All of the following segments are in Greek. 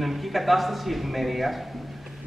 κοινωνική κατάσταση ευημερίας,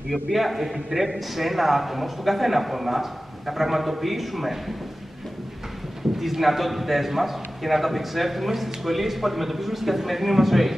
η οποία επιτρέπει σε ένα άτομο, στον καθένα από εμάς, να πραγματοποιήσουμε τις δυνατότητές μας και να ανταπεξέλθουμε στις δυσκολίες που αντιμετωπίζουμε στην καθημερινή μας ζωή.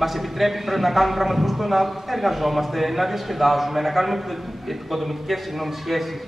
Μας επιτρέπει να κάνουμε πραγματικούς το να εργαζόμαστε, να διασκεδάζουμε, να κάνουμε οικοδομητικέ σχέσεις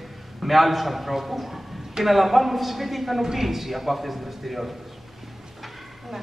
με άλλους ανθρώπους και να λαμβάνουμε φυσικά και ικανοποίηση από αυτές τις δραστηριότητες. Ναι.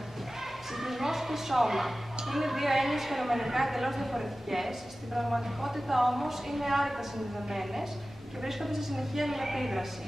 Ψυχισμό και σώμα. Είναι δύο έννοιες φαινομενικά εντελώς διαφορετικές. Στην πραγματικότητα όμως είναι άρρηκτα συνδεδεμένες και βρίσκονται σε συνεχή αλληλεπίδραση.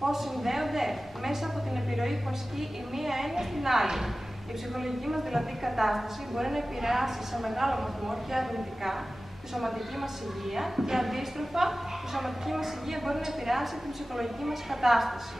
Πώς συνδέονται; Μέσα από την επιρροή που ασκεί η μία έννοια στην άλλη. Η ψυχολογική μας δηλαδή κατάσταση μπορεί να επηρεάσει σε μεγάλο βαθμό και αρνητικά τη σωματική μας υγεία και αντίστροφα η σωματική μας υγεία μπορεί να επηρεάσει την ψυχολογική μας κατάσταση.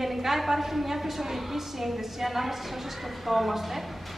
Γενικά υπάρχει μια φυσιολογική σύνδεση ανάμεσα σε όσα σκεφτόμαστε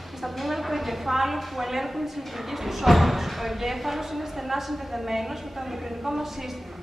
και στα τμήματα του εγκεφάλου που ελέγχουν τις λειτουργίες του σώματος. Ο εγκέφαλος είναι στενά συνδεδεμένος με το ενδοκρινικό μας σύστημα.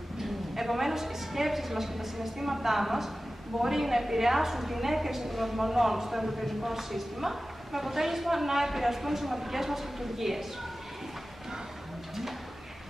Επομένως, οι σκέψεις μας και τα συναισθήματά μας μπορεί να επηρεάσουν την έκρηση των ορμονών στο ενδοκρινικό σύστημα, με αποτέλεσμα να επηρεαστούν οι σωματικές μας λειτουργίες.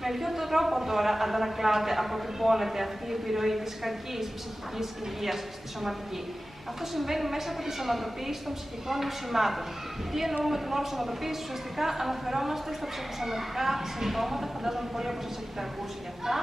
Με ποιο τρόπο τώρα αντανακλάται, αποτυπώνεται αυτή η επιρροή της κακής ψυχικής υγείας στη σωματική; Αυτό συμβαίνει μέσα από τη σωματοποίηση των ψυχικών νοσημάτων. Τι εννοούμε με τον όρο σωματοποίηση, ουσιαστικά αναφερόμαστε στα ψυχοσωματικά συμπτώματα, φαντάζομαι πολύ όπως σας έχετε ακούσει γι' αυτά.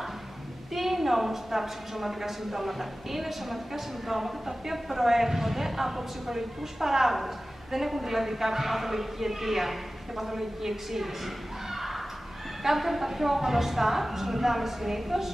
Τι είναι όμως τα ψυχοσωματικά συμπτώματα, Είναι σωματικά συμπτώματα τα οποία προέρχονται από ψυχολογικούς παράγοντες. Δεν έχουν δηλαδή κάποια παθολογική αιτία και παθολογική εξήγηση. Κάποια από τα πιο γνωστά που συναντάμε συνήθως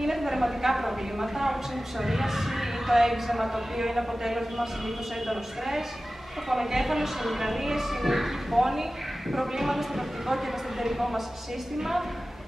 είναι τα δερματικά προβλήματα, όπω είναι η ψωρίαση ή το έξεμα, το οποίο είναι αποτέλεσμα συνήθως έντονο στρες, το φωνοκέφαλο, οι μικρανίες, η νοική πόνη, προβλήματα στο τοκτικό και το εσωτερικό μας σύστημα.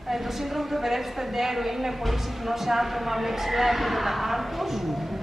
Ε, το σύνδρομο του ευερέθου τεντέρου είναι πολύ συχνό σε άτομα με υψηλά επίπεδα άγχους.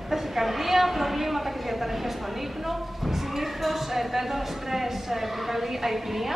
Ταχυκαρδία, προβλήματα και διαταραχές στον ύπνο. Συνήθως ε, το έντονο στρες ε, προκαλεί αϊπνία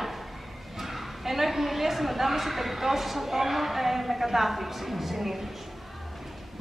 ενώ η επιμελία συναντάμε σε περιπτώσεις ατόμων ε, με κατάθλιψη συνήθως.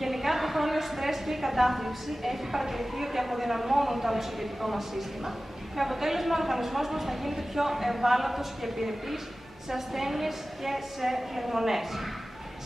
Γενικά, το χρόνιο στρες και η κατάθλιψη έχει παρατηρηθεί ότι αποδυναμώνουν το αμεσοποιητικό μας σύστημα, με αποτέλεσμα ο οργανισμός μας να γίνεται πιο ευάλωτος και επιρρεπής σε ασθένειες και σε φλεγμονέ.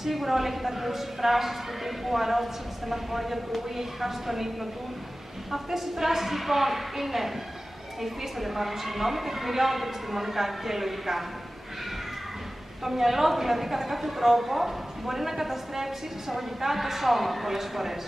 Σίγουρα όλοι έχετε ακούσει φράσεις του τύπου αρρώστησε τη στεναχώρια του ή έχει χάσει τον ύπνο του. Αυτές οι φράσεις λοιπόν είναι υφίστανται πάνω συγγνώμη και εκπληρώνονται επιστημονικά και λογικά. Το μυαλό δηλαδή κατά κάποιο τρόπο μπορεί να καταστρέψει εισαγωγικά το σώμα πολλές φορές.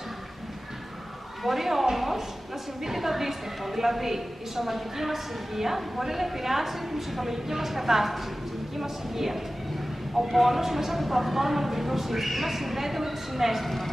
Μπορεί όμως να συμβεί και το αντίστοιχο, δηλαδή η σωματική μας υγεία μπορεί να επηρεάσει την ψυχολογική μας κατάσταση, την ψυχική μας υγεία. Ο πόνος μέσα από το αυτόνομο νευρικό σύστημα συνδέεται με το συνέστημα.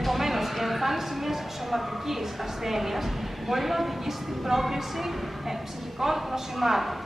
Επομένως, η εμφάνιση μιας σωματικής ασθένειας μπορεί να οδηγήσει στην πρόκληση ε, ψυχικών νοσημάτων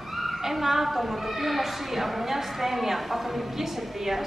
ένα άτομο το οποίο νοσεί από μια ασθένεια παθολογική αιτίας,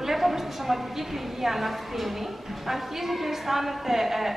βλέποντας τη σωματική του υγεία να φτύνει, αρχίζει και αισθάνεται, ε,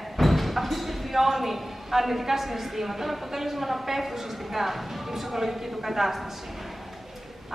αρχίζει και βιώνει αρνητικά συναισθήματα, με αποτέλεσμα να πέφτει ουσιαστικά η ψυχολογική του κατάσταση.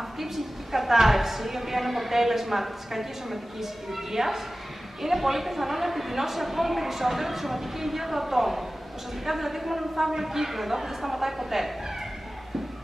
Αυτή η ψυχική κατάρρευση, η οποία είναι αποτέλεσμα της κακής σωματικής υγεία, είναι πολύ πιθανό να επιδεινώσει ακόμη περισσότερο τη σωματική υγεία του ατόμου. Ουσιαστικά δηλαδή έχουμε έναν φαύλο κύκλο εδώ που δεν σταματάει ποτέ.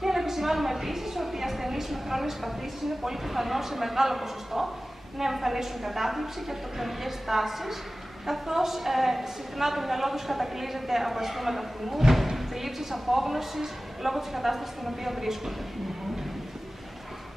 Και να επισημάνουμε επίσης ότι οι ασθενείς με χρόνιες παθήσεις είναι πολύ πιθανό σε μεγάλο ποσοστό να εμφανίσουν κατάθλιψη και αυτοκτονικές τάσεις, καθώς ε, συχνά το μυαλό τους κατακλείζεται από αισθήματα θυμού, θλίψη, απόγνωσης λόγω της κατάστασης στην οποία βρίσκονται.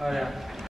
Ωραία.